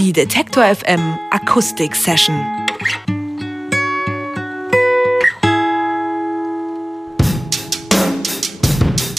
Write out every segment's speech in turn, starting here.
Die Detektor FM Akustik Session.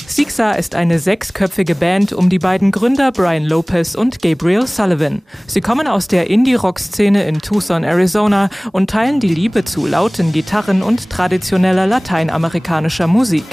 Sixa ist eine sechsköpfige Band um die beiden Gründer Brian Lopez und Gabriel Sullivan. Sie kommen aus der Indie-Rock-Szene in Tucson, Arizona und teilen die Liebe zu lauten Gitarren und traditioneller lateinamerikanischer Musik.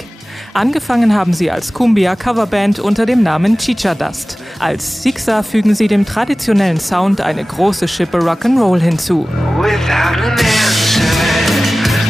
Angefangen haben sie als Cumbia-Coverband unter dem Namen Chicha Dust. Als Sixa fügen sie dem traditionellen Sound eine große Schippe Rock'n'Roll hinzu. Without an answer,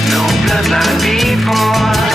no bloodline before.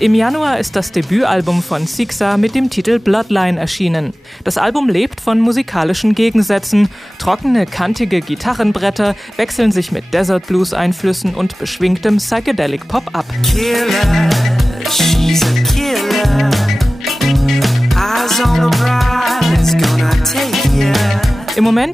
Im Januar ist das Debütalbum von Sixa mit dem Titel Bloodline erschienen. Das Album lebt von musikalischen Gegensätzen. Trockene, kantige Gitarrenbretter wechseln sich mit Desert Blues Einflüssen und beschwingtem Psychedelic Pop ab. Killer,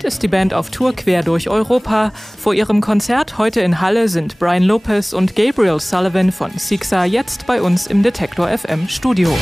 Ist die Band auf Tour quer durch Europa. Vor ihrem Konzert heute in Halle sind Brian Lopez und Gabriel Sullivan von Sixa jetzt bei uns im Detektor FM Studio.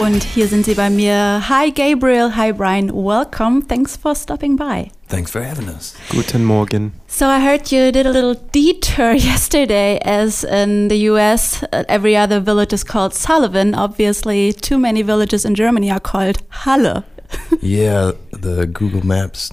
Und hier sind sie bei mir. Hi Gabriel, hi Brian, welcome. Thanks for stopping by. Thanks for having us. Guten Morgen. So I heard you did a little detour yesterday, as in the US, uh, every other village is called Sullivan. Obviously, too many villages in Germany are called Halle. Yeah, the Google Maps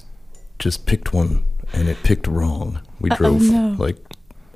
just picked one and it picked wrong. We Uh, oh, drove, no. like,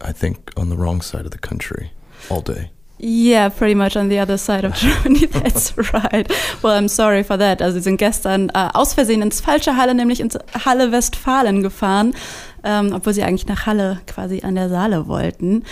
I think on the wrong side of the country all day. Yeah, pretty much on the other side of Germany. That's right. Well, I'm sorry for that. Also, sie sind gestern äh, aus Versehen ins falsche Halle, nämlich ins Halle Westfalen gefahren, ähm, obwohl sie eigentlich nach Halle quasi an der Saale wollten.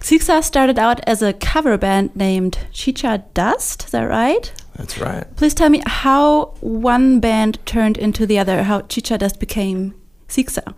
Xixa started out as a cover band named Chicha Dust. Is that right? That's right. Please tell me how one band turned into the other, how Chicha Dust became Xixa.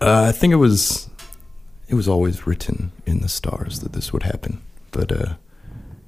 Uh, I think it was it was always written in the stars that this would happen, but uh,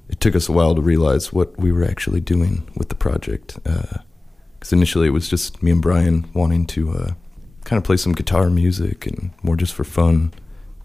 it took us a while to realize what we were actually doing with the project. Because initially it was just me and Brian wanting to uh, kind of play some guitar music and more just for fun,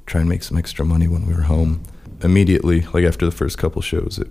try and make some extra money when we were home. Immediately, like after the first couple shows, it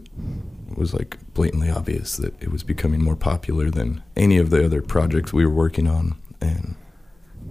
was like blatantly obvious that it was becoming more popular than any of the other projects we were working on, and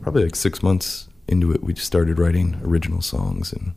probably like six months into it, we just started writing original songs, and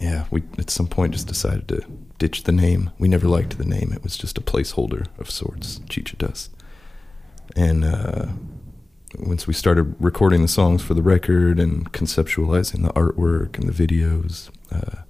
yeah, we at some point just decided to ditch the name. We never liked the name; it was just a placeholder of sorts, Chicha Dust. And uh, once we started recording the songs for the record and conceptualizing the artwork and the videos, uh,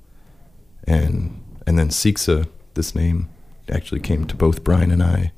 and and then Xixa, this name actually came to both Brian and I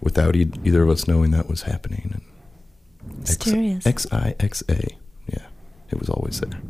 without e- either of us knowing that was happening. And Mysterious. X I X A. Yeah, it was always there.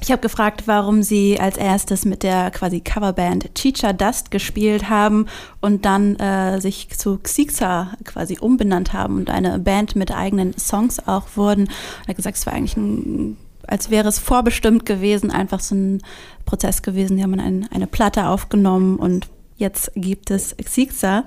Ich habe gefragt, warum Sie als erstes mit der quasi Coverband Chicha Dust gespielt haben und dann äh, sich zu Xixa quasi umbenannt haben und eine Band mit eigenen Songs auch wurden. Er hat gesagt, es war eigentlich ein, als wäre es vorbestimmt gewesen, einfach so ein Prozess gewesen. Die haben ein, eine Platte aufgenommen und jetzt gibt es Xixa.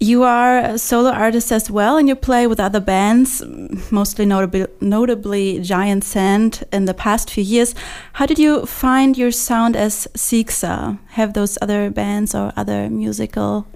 You are a solo artist as well, and you play with other bands, mostly notably, notably Giant Sand in the past few years. How did you find your sound as Xixa? Have those other bands or other musical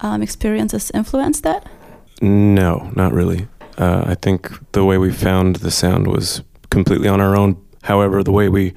um, experiences influenced that? No, not really. Uh, I think the way we found the sound was completely on our own. However, the way we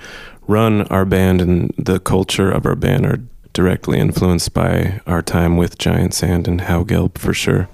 run our band and the culture of our band are directly influenced by our time with Giant Sand and Howe Gelb for sure.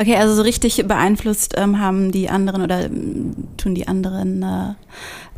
Okay, also so richtig beeinflusst ähm, haben die anderen oder ähm, tun die anderen äh,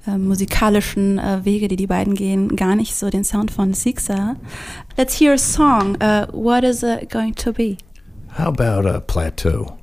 äh, musikalischen äh, Wege, die die beiden gehen, gar nicht so den Sound von Xixa. Let's hear a song. Uh, what is it going to be? How about a plateau?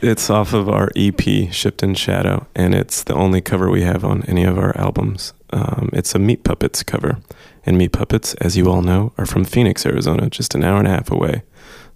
It's off of our EP, Shift and Shadow, and it's the only cover we have on any of our albums. Um, it's a Meat Puppets cover. And Meat Puppets, as you all know, are from Phoenix, Arizona, just an hour and a half away.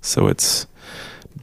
So it's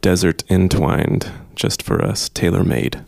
desert entwined just for us, tailor made.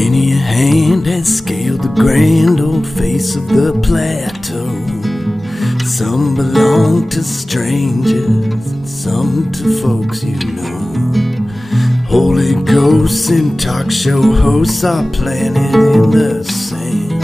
Many a hand has scaled the grand old face of the plateau. Some belong to strangers, some to folks you know. Holy ghosts and talk show hosts are planted in the sand.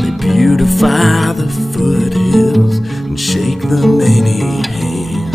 They beautify the foothills and shake the many hands.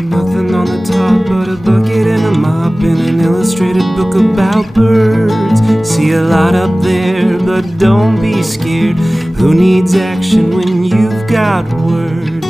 Nothing on the top but a bucket and a mop and an illustrated book about birds. See a lot up there, but don't be scared. Who needs action when you've got words?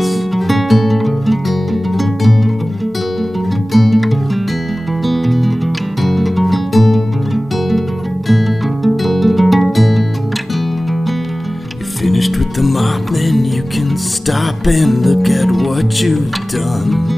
You're finished with the mop, then you can stop and look at what you've done.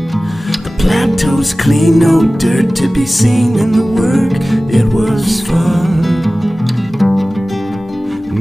Plateau's clean, no dirt to be seen, and the work, it was fun.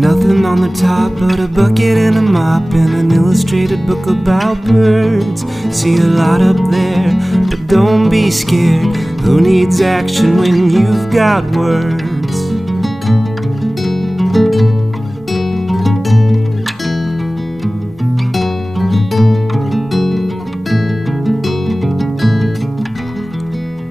Nothing on the top but a bucket and a mop and an illustrated book about birds. See a lot up there, but don't be scared. Who needs action when you've got words?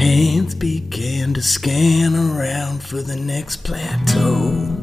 Hands began to scan around for the next plateau.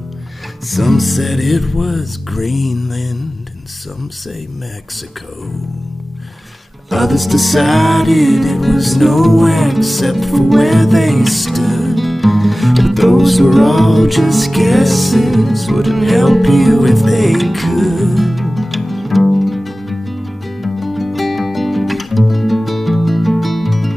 Some said it was Greenland, and some say Mexico. Others decided it was nowhere except for where they stood. But those were all just guesses, wouldn't help you if they could.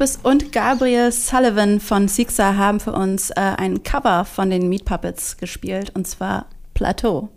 Lopez und Gabriel Sullivan von Sixa haben für uns äh, ein Cover von den Meat Puppets gespielt, und zwar Plateau.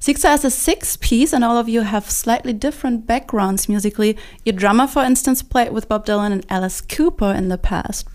Sixa is a six-piece, and all of you have slightly different backgrounds musically. Your drummer, for instance, played with Bob Dylan and Alice Cooper in the past.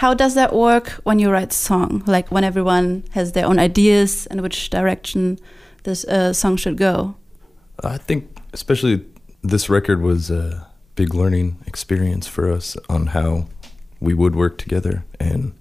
How does that work when you write song? Like when everyone has their own ideas and which direction this uh, song should go? I think, especially this record was a big learning experience for us on how we would work together. And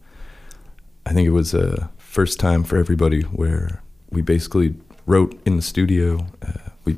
I think it was a first time for everybody where we basically wrote in the studio. Uh, we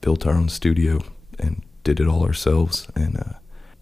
built our own studio and did it all ourselves. And uh,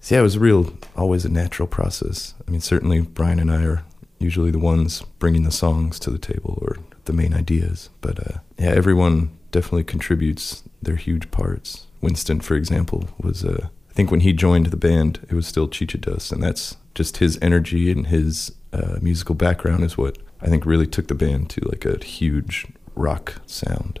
yeah, it was a real, always a natural process. I mean, certainly Brian and I are usually the ones bringing the songs to the table or the main ideas. But uh, yeah, everyone definitely contributes their huge parts. Winston, for example, was uh, I think when he joined the band, it was still Chicha Dust, and that's just his energy and his uh, musical background is what I think really took the band to like a huge rock sound.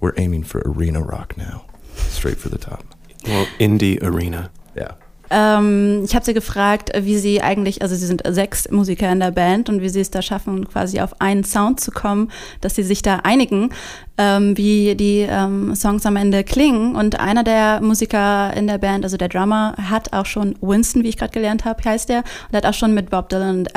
We're aiming for arena rock now, straight for the top. Well, indie arena. Yeah. Ähm, ich habe sie gefragt, wie sie eigentlich, also sie sind sechs Musiker in der Band und wie sie es da schaffen, quasi auf einen Sound zu kommen, dass sie sich da einigen, ähm, wie die ähm, Songs am Ende klingen. Und einer der Musiker in der Band, also der Drummer, hat auch schon Winston, wie ich gerade gelernt habe, heißt der, und hat auch schon mit Bob Dylan und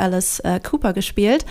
Alice äh, Cooper gespielt.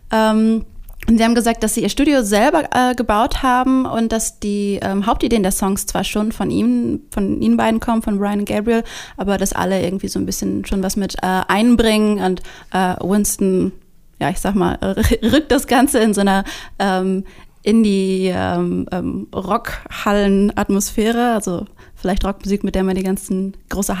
Ähm, und sie haben gesagt, dass sie ihr Studio selber äh, gebaut haben und dass die ähm, Hauptideen der Songs zwar schon von ihm, von ihnen beiden kommen, von Brian und Gabriel, aber dass alle irgendwie so ein bisschen schon was mit äh, einbringen und äh, Winston, ja, ich sag mal, rückt das Ganze in so einer ähm, in die ähm, ähm, Rockhallen-Atmosphäre, also vielleicht Rockmusik, mit der man die ganzen große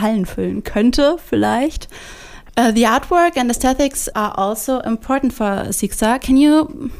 Hallen füllen könnte, vielleicht. Uh, the artwork and aesthetics are also important for Xixa. Can you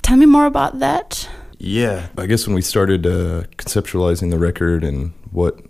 tell me more about that? Yeah, I guess when we started uh, conceptualizing the record and what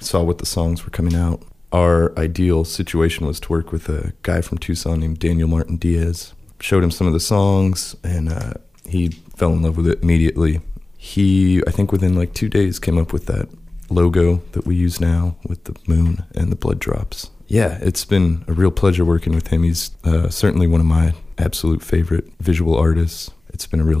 saw what the songs were coming out, our ideal situation was to work with a guy from Tucson named Daniel Martin Diaz. Showed him some of the songs, and uh, he fell in love with it immediately. He, I think, within like two days, came up with that logo that we use now with the moon and the blood drops. Yeah, it's been a real pleasure working with him. He's uh, certainly one of my absolute favorite visual artists. It's been a real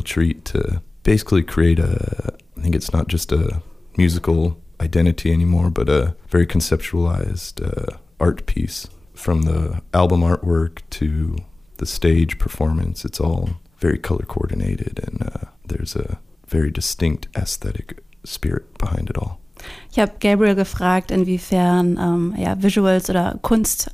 treat to basically create a, I think it's not just a musical identity anymore, but a very conceptualized uh, art piece. From the album artwork to the stage performance, it's all very color coordinated and uh, there's a very distinct aesthetic spirit behind it all. Ich habe Gabriel gefragt, inwiefern ähm, ja, Visuals oder Kunst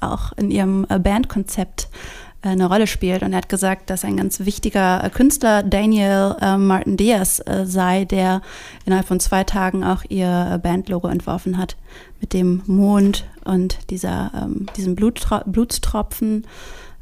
auch in ihrem äh, Bandkonzept äh, eine Rolle spielt. Und er hat gesagt, dass ein ganz wichtiger äh, Künstler Daniel äh, Martin Diaz sei, der innerhalb von zwei Tagen auch ihr Bandlogo entworfen hat. Mit dem Mond und dieser, ähm, diesem Bluttro Blutstropfen.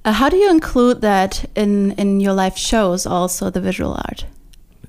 Uh, how do you include that in, in your live shows, also the visual art?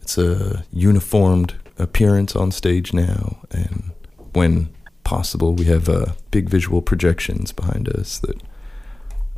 It's a uniformed appearance on stage now, and when possible, we have uh, big visual projections behind us that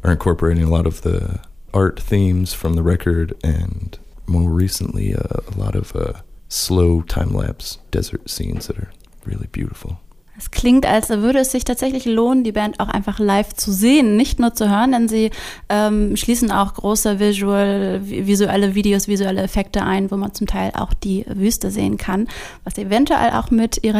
are incorporating a lot of the art themes from the record, and more recently, uh, a lot of uh, slow time lapse desert scenes that are really beautiful. Es klingt, als würde es sich tatsächlich lohnen, die Band auch einfach live zu sehen, nicht nur zu hören, denn sie ähm, schließen auch große visual, visuelle Videos, visuelle Effekte ein, wo man zum Teil auch die Wüste sehen kann, was eventuell auch mit ihrer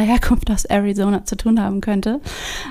Herkunft aus Arizona zu tun haben könnte.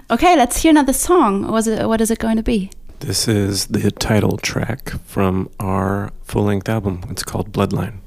Okay, let's hear another song. What is it, what is it going to be? This is the title track from our full length album. It's called Bloodline.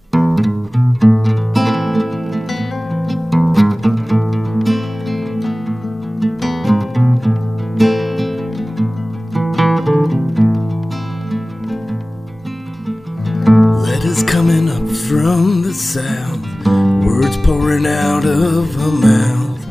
The south, words pouring out of her mouth.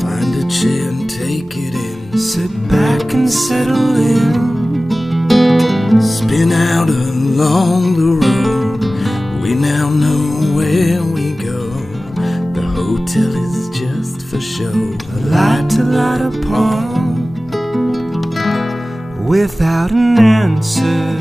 Find a chair and take it in. Sit back and settle in. Spin out along the road. We now know where we go. The hotel is just for show. A light to light upon. Without an answer,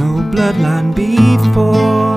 no bloodline before.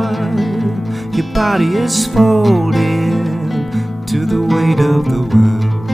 Body is folded to the weight of the world.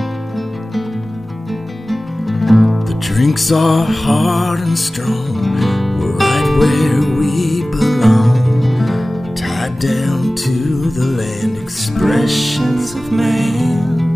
The drinks are hard and strong. We're right where we belong. Tied down to the land, expressions of man.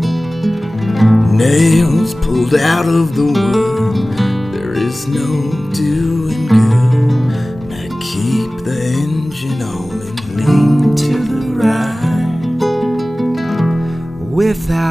Nails pulled out of the wood. There is no doing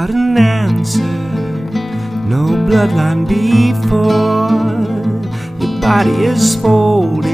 An answer, no bloodline before. Your body is folding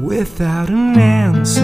Without an answer,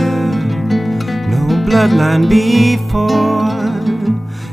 no bloodline before.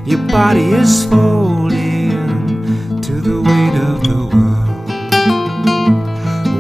Your body is folding to the weight of the world.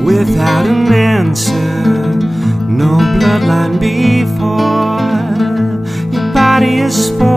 Without an answer, no bloodline before. Your body is folded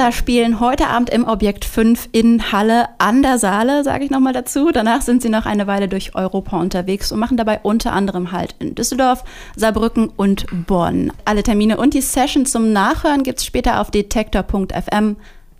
Sixer spielen heute Abend im Objekt 5 in Halle an der Saale, sage ich nochmal dazu. Danach sind sie noch eine Weile durch Europa unterwegs und machen dabei unter anderem halt in Düsseldorf, Saarbrücken und Bonn. Alle Termine und die Session zum Nachhören gibt's später auf detektor.fm.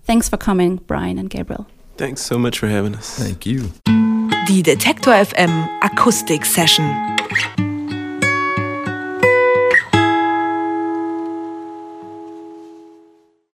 Thanks for coming, Brian and Gabriel. Thanks so much for having us. Thank you. Die Detektor FM Akustik Session.